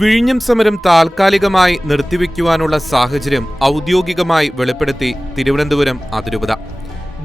വിഴിഞ്ഞം സമരം താൽക്കാലികമായി നിർത്തിവെക്കുവാനുള്ള സാഹചര്യം ഔദ്യോഗികമായി വെളിപ്പെടുത്തി തിരുവനന്തപുരം അതിരൂപത.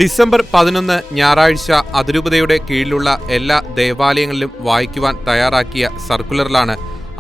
ഡിസംബർ പതിനൊന്ന് ഞായറാഴ്ച അതിരൂപതയുടെ കീഴിലുള്ള എല്ലാ ദേവാലയങ്ങളിലും വായിക്കുവാൻ തയ്യാറാക്കിയ സർക്കുലറിലാണ്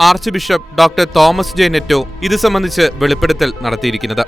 archbishop doctor Thomas J Netto ഇത് സംബന്ധിച്ച് വെളിപ്പെടുത്തൽ നടത്തിയിരിക്കുന്നത്.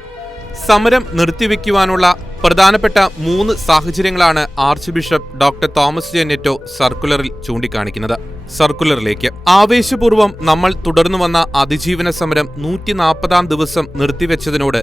സമരം നിർത്തിവെക്കുവാനുള്ള പ്രധാനപ്പെട്ട മൂന്ന് സാഹചര്യങ്ങളാണ് arch bishop doctor Thomas J Netto സർക്കുലറിൽ ചൂണ്ടിക്കാണിക്കുന്നത്. സർക്കുലറിലേക്ക്. ആവേശപൂർവം നമ്മൾ തുടർന്നു വന്ന അതിജീവന സമരം നൂറ്റി നാൽപ്പതാം ദിവസം നിർത്തിവെച്ചതിനോട്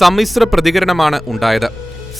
സമ്മിശ്ര പ്രതികരണമാണ് ഉണ്ടായത്.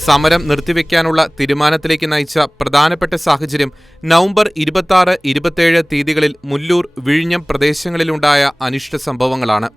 സമരം നിർത്തിവെക്കാനുള്ള തീരുമാനത്തിലേക്ക് നയിച്ച പ്രധാനപ്പെട്ട സാഹചര്യം നവംബർ ഇരുപത്തി ആറ് ഇരുപത്തിയേഴ് തീയതികളിൽ മുല്ലൂർ വിഴിഞ്ഞം പ്രദേശങ്ങളിലുണ്ടായ അനിഷ്ട സംഭവങ്ങളാണ്.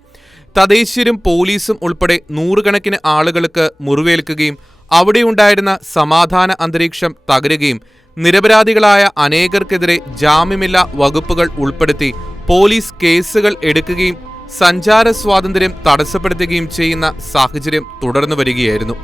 തദ്ദേശീയരും പോലീസും ഉൾപ്പെടെ നൂറുകണക്കിന് ആളുകൾക്ക് മുറിവേൽക്കുകയും അവിടെയുണ്ടായിരുന്ന സമാധാന അന്തരീക്ഷം തകരുകയും നിരപരാധികളായ അനേകർക്കെതിരെ ജാമ്യമില്ലാ വകുപ്പുകൾ ഉൾപ്പെടുത്തി പോലീസ് കേസുകൾ എടുക്കുകയും സഞ്ചാര സ്വാതന്ത്ര്യം തടസ്സപ്പെടുത്തുകയും ചെയ്യുന്ന സാഹചര്യം തുടർന്നു വരികയായിരുന്നു.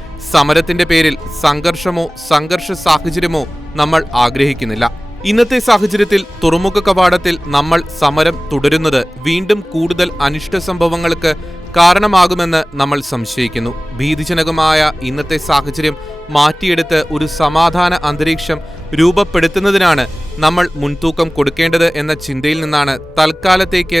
സമരത്തിന്റെ പേരിൽ സംഘർഷമോ സംഘർഷ സാഹചര്യമോ നമ്മൾ ആഗ്രഹിക്കുന്നില്ല. ഇന്നത്തെ സാഹചര്യത്തിൽ തുറമുഖ കവാടത്തിൽ നമ്മൾ സമരം തുടരുന്നത് വീണ്ടും കൂടുതൽ അനിഷ്ട സംഭവങ്ങൾക്ക് കാരണമാകുമെന്ന് നമ്മൾ സംശയിക്കുന്നു. ഭീതിജനകമായ ഇന്നത്തെ സാഹചര്യം മാറ്റിയെടുത്ത് ഒരു സമാധാന അന്തരീക്ഷം രൂപപ്പെടുത്തുന്നതിനാണ് നമ്മൾ മുൻതൂക്കം കൊടുക്കേണ്ടത് എന്ന ചിന്തയിൽ നിന്നാണ് തൽക്കാലത്തേക്ക്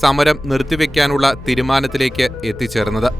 സമരം നിർത്തിവെക്കാനുള്ള തീരുമാനത്തിലേക്ക് എത്തിച്ചേർന്നത്.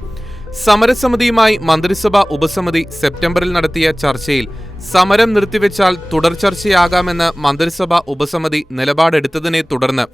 സമരസമിതിയുമായി മന്ത്രിസഭാ ഉപസമിതി സെപ്റ്റംബറിൽ നടത്തിയ ചർച്ചയിൽ സമരം നിർത്തിവെച്ചാൽ തുടർ ചർച്ചയാകാമെന്ന് മന്ത്രിസഭാ ഉപസമിതി നിലപാടെടുത്തതിനെ തുടർന്ന്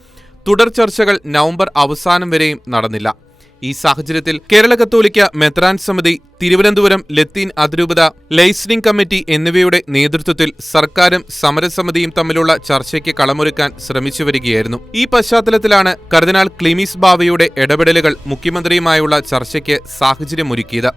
തുടർ ചർച്ചകൾ നവംബർ അവസാനം വരെയും നടന്നില്ല. ഈ സാഹചര്യത്തിൽ കേരള കത്തോലിക്ക മെത്രാൻ സമിതി തിരുവനന്തപുരം ലത്തീൻ അതിരൂപത ലൈസനിംഗ് കമ്മിറ്റി എന്നിവയുടെ നേതൃത്വത്തിൽ സർക്കാരും സമരസമിതിയും തമ്മിലുള്ള ചർച്ചയ്ക്ക് കളമൊരുക്കാൻ ശ്രമിച്ചു വരികയായിരുന്നു ഈ പശ്ചാത്തലത്തിലാണ് കർദിനാൾ ക്ലിമിസ് ബാവയുടെ ഇടപെടലുകൾ മുഖ്യമന്ത്രിയുമായുള്ള ചർച്ചയ്ക്ക് സാഹചര്യമൊരുക്കിയത്.